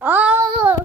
Oh.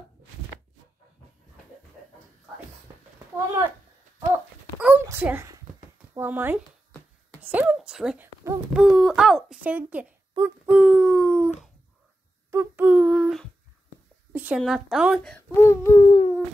Woman. Oh, ouch. Woman. Seventy. Boo boo. Oh, seventy. Boo boo. Boo boo. We shall not down. Boo boo.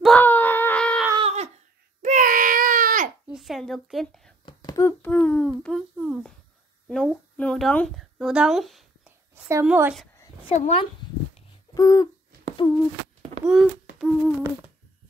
Bah! Bah! You said looking. Boo boo. Boo boo. No, no down. No down. Some more. Someone. Boop, boop, boop, boop,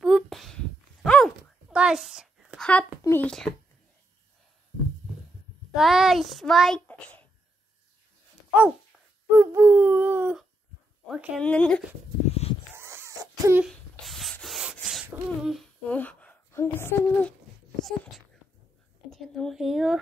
boop. Oh, guys, help me. Guys, like. Oh, boo boo. Okay, and then. On the center. I don't know here.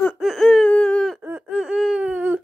Ooh, ooh, ooh, ooh, ooh,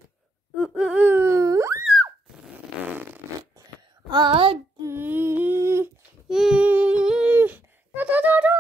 ooh, ooh. Da, da, da, da.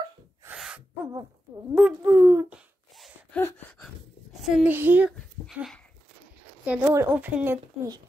So now the door open at me.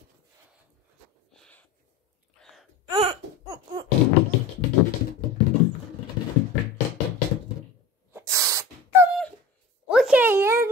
Okay, and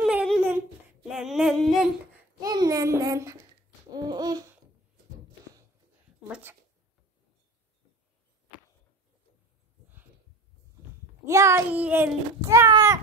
ja.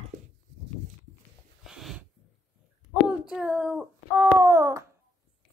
Oh, Joe. Oh.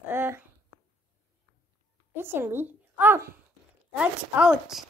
Uh. Listen me. Oh, that's out.